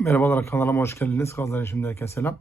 Merhabalar kanalıma hoş geldiniz. Kazan şimdi herkese selam.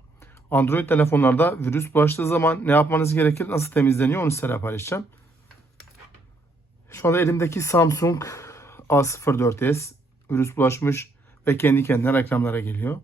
Android telefonlarda virüs bulaştığı zaman ne yapmanız gerekir? Nasıl temizleniyor? Onu size paylaşacağım. Şu anda elimdeki Samsung A04s virüs bulaşmış ve kendi kendine reklamlara geliyor.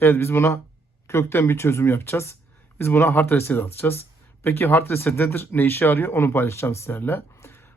Evet biz buna kökten bir çözüm yapacağız. Biz buna hard reset atacağız. Peki hard reset nedir? Ne işe yarıyor? Onu paylaşacağım sizlerle.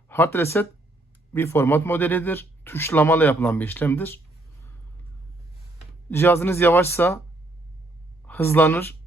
Hard reset bir format modelidir. Tuşlamalı yapılan bir işlemdir. Cihazınız yavaşsa hızlanır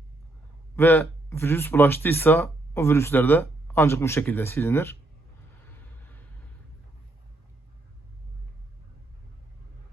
ve virüs bulaştıysa o virüsler de ancak bu şekilde silinir.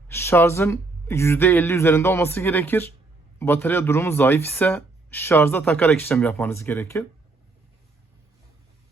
Şarjın %50 üzerinde olması gerekir. Batarya durumu zayıf ise şarja takarak işlem yapmanız gerekir.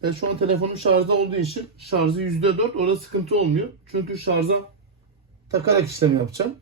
Evet şu an telefonum şarjda olduğu için şarjı %4 orada sıkıntı olmuyor. Çünkü şarja takarak işlem yapacağım.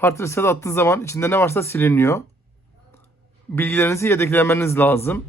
Hard reset attığı zaman içinde ne varsa siliniyor. Bilgilerinizi yedeklemeniz lazım.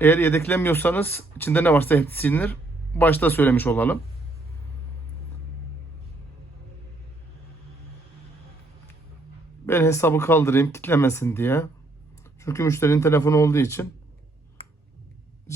Eğer yedeklemiyorsanız içinde ne varsa hepsi silinir. Başta söylemiş olalım. Ben hesabı kaldırayım kitlemesin diye. Çünkü müşterinin telefonu olduğu için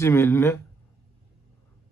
Gmail'ini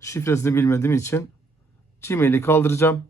şifresini bilmediğim için Gmail'i kaldıracağım.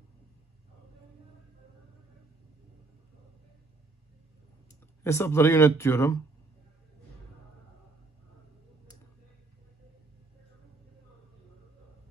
Hesapları yönet diyorum.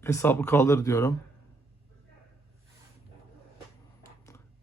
Hesabı kaldır diyorum.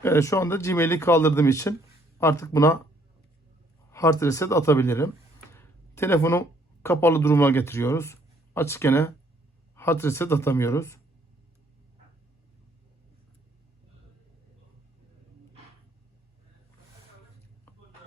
Evet şu anda Gmail'i kaldırdığım için artık buna hard reset atabilirim. Telefonu kapalı duruma getiriyoruz. Açık gene hard reset atamıyoruz.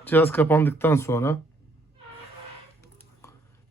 Cihaz kapandıktan sonra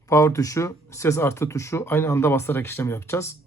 power tuşu, ses artı tuşu aynı anda basarak işlem yapacağız.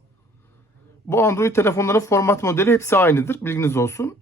Bu Android telefonların format modeli hepsi aynıdır. Bilginiz olsun.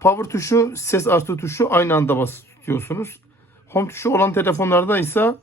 Power tuşu, ses artı tuşu aynı anda basıyorsunuz. Home tuşu olan telefonlarda ise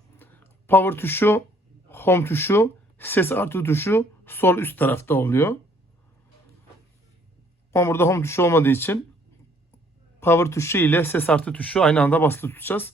power tuşu, home tuşu, ses artı tuşu sol üst tarafta oluyor. Ama burada home tuşu olmadığı için power tuşu ile ses artı tuşu aynı anda basılı tutacağız.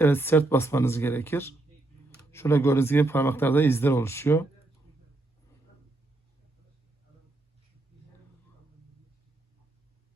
Evet sert basmanız gerekir. Şöyle gördüğünüz gibi parmaklarda izler oluşuyor.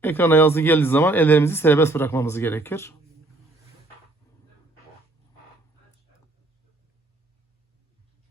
Ekrana yazı geldiği zaman ellerimizi serbest bırakmamız gerekir.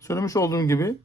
Söylemiş olduğum gibi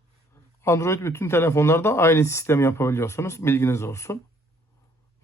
Android bütün telefonlarda aynı sistem yapabiliyorsunuz. Bilginiz olsun.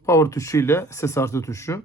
Power tuşu ile ses artı tuşu.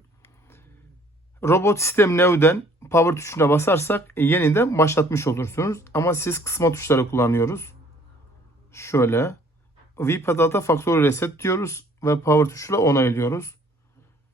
Robot sistem New'den power tuşuna basarsak yeniden başlatmış olursunuz. Ama siz kısma tuşları kullanıyoruz. Şöyle. VPad'a Factory Reset diyoruz ve power tuşuyla onaylıyoruz.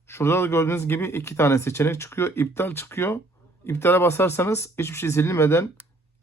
Şurada da gördüğünüz gibi iki tane seçenek çıkıyor. İptal çıkıyor. İptale basarsanız hiçbir şey silinmeden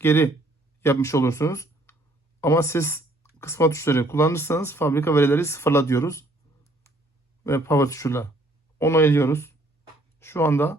geri yapmış olursunuz. Ama siz kısma tuşları kullanırsanız fabrika verileri sıfırla diyoruz. Ve power tuşuyla onaylıyoruz. Şu anda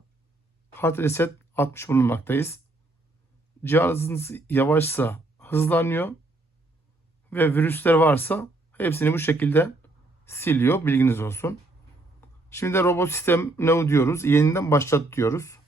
hard reset atmış bulunmaktayız. Cihazınız yavaşsa hızlanıyor ve virüsler varsa hepsini bu şekilde siliyor. Bilginiz olsun. Şimdi de robot sistem ne diyoruz? Yeniden başlat diyoruz.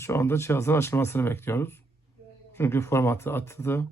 Şu anda cihazın açılmasını bekliyoruz. Çünkü formatı attı.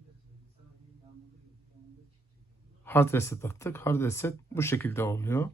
Hard reset attık. Hard reset bu şekilde oluyor.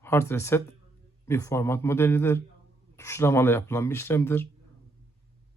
Hard reset bir format modelidir. Tuşlamalı yapılan bir işlemdir.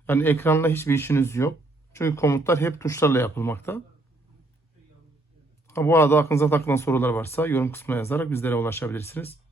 Yani ekranla hiçbir işiniz yok. Çünkü komutlar hep tuşlarla yapılmakta. Ha, bu arada aklınıza takılan sorular varsa yorum kısmına yazarak bizlere ulaşabilirsiniz.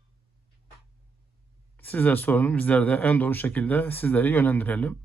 Sizler sorun, bizler de en doğru şekilde sizleri yönlendirelim.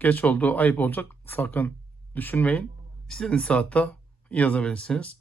Geç oldu, ayıp olacak sakın düşünmeyin. istediğiniz saatte yazabilirsiniz.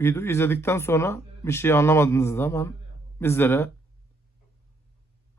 Videoyu izledikten sonra bir şey anlamadığınız zaman bizlere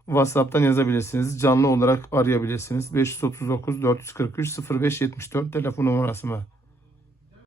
WhatsApp'tan yazabilirsiniz. Canlı olarak arayabilirsiniz. 539 443 0574 telefon numarası mı?